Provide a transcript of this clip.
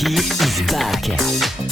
Funky is back.